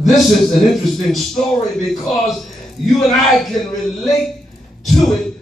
this is an interesting story because you and I can relate to it.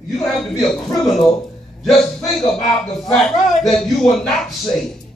You don't have to be a criminal. Just think about the fact right. that you were not saved.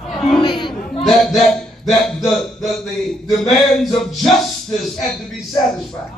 That that that the, the, the demands of justice had to be satisfied.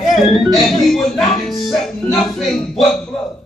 And he would not accept nothing but blood.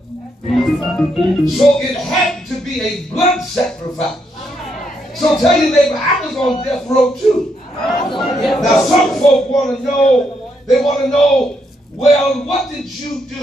So it had to be a blood sacrifice. So tell your neighbor, I was on death row too. Now some folk want to know, they want to know, well, what did you do?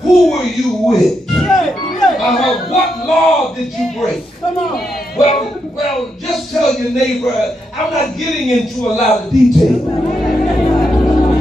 Who were you with? Uh, what law did you break? Well, well, just tell your neighbor, I'm not getting into a lot of detail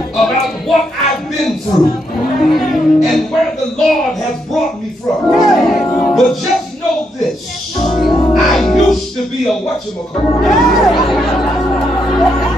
about what I've been through and where the Lord has brought me from. But just know this. I used to be a whatchamacallit.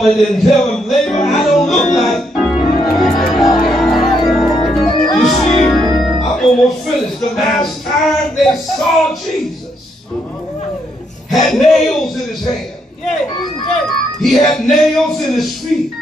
Whatchamacallit and tell him, neighbor, I don't look like. You see, I'm almost finished. The last time they saw Jesus, had nails in his hand. He had nails in his feet.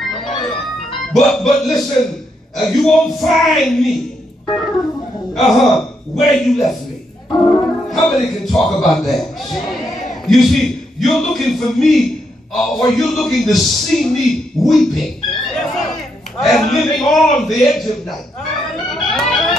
But but listen, uh, you won't find me. Uh-huh. Where you left me. How many can talk about that? You see, you're looking for me, uh, or you're looking to see me weeping and living on the edge of night.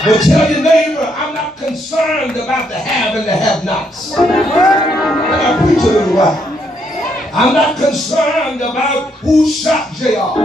But tell your neighbor, I'm not concerned about the have and the have-nots. And I preach a little while. I'm not concerned about who shot JR.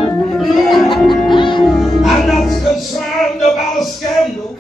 I'm not concerned about a scandal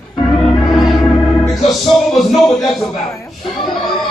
because some of us know what that's about.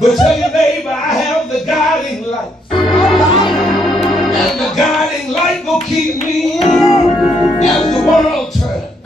But tell your neighbor, I have the guiding light. And the guiding light will keep me as the world turns.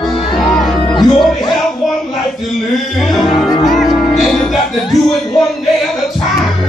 You only have one life to live. And you've got to do it one day at a time.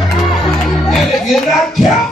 And if you're not careful,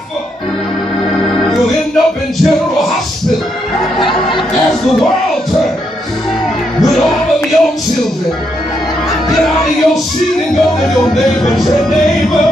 Get out of your seat and go to your neighbor and say, neighbor,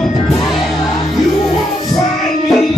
you won't find me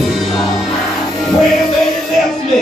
where they left me.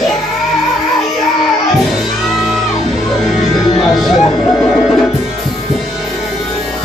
Yeah, yeah.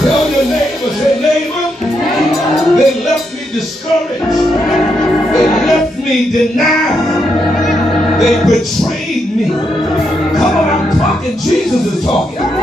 Tell your neighbor, say, neighbor, they left me discouraged. They left me denied. They betrayed me. Come on, I'm talking. Jesus is talking.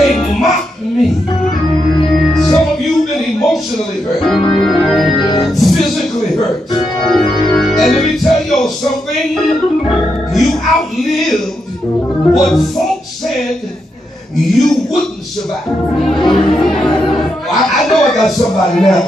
They mocked me. Some of you been emotionally hurt, physically hurt. And let me tell you something. You outlived what folks said you wouldn't survive. I, I know I got somebody now.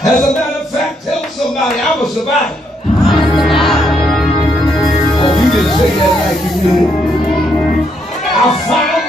As a matter of fact, tell somebody I'm a survivor. Oh, you didn't say that like you did. I found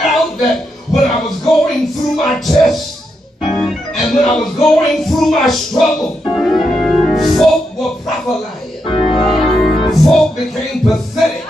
when I was going through my test and when I was going through my struggle, folk were prophesying. Folk became pathetic.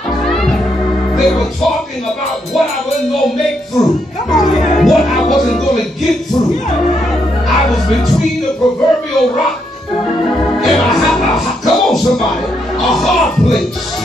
They were talking about what I wasn't going to make through, what I wasn't going to get through. I was between the proverbial rock and a, a, come on somebody, a hard place.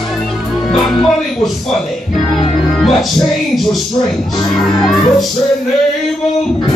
My money was funny. My change was strange. But say neighbor,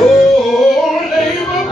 oh neighbor,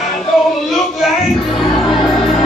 I don't look like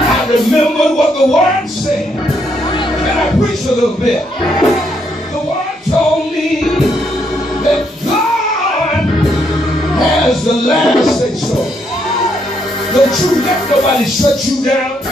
I remember what the word said. Can I preach a little bit? The word told me that God has the last say so. Don't you let nobody shut you down.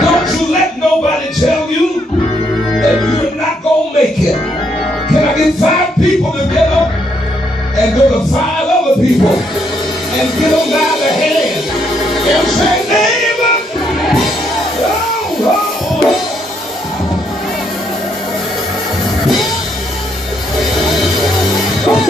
Don't you let nobody tell you that to make it. Can I get five people to get up and go to five other people and get them by the hand and say, neighbor, oh, oh, oh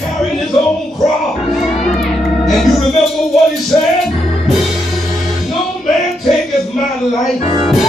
carrying his own cross. And you remember what he said? No man taketh my life.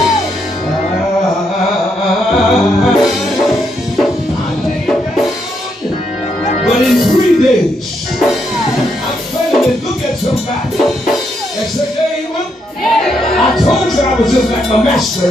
But in three days, I finally look at somebody and say, David, I told you I was just like my master.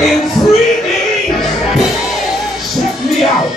In three days, check me out.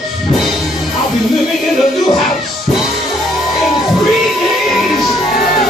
I'll be living in a new house. In three days,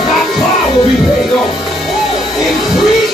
my car will be paid off. In three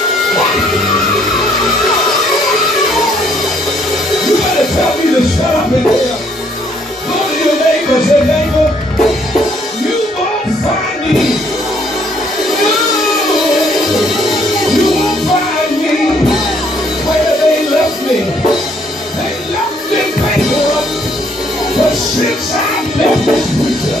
since I left this preacher,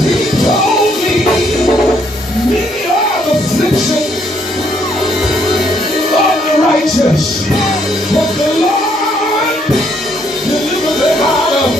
he told me many afflictions of the righteous. But the Lord them out of.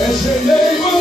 And say, neighbor,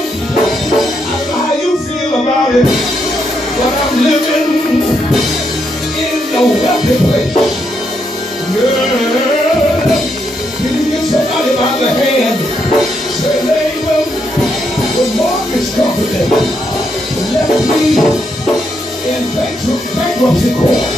I know how you feel about it, mortgage company left me in bankrupt- bankruptcy court.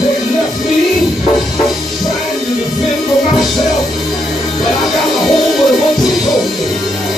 They left me trying to defend for myself, but I got a hold of what you told me.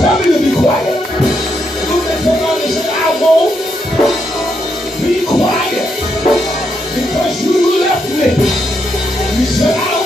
Tell me to be quiet. Look at somebody and say, I won't be quiet because you left me. You said I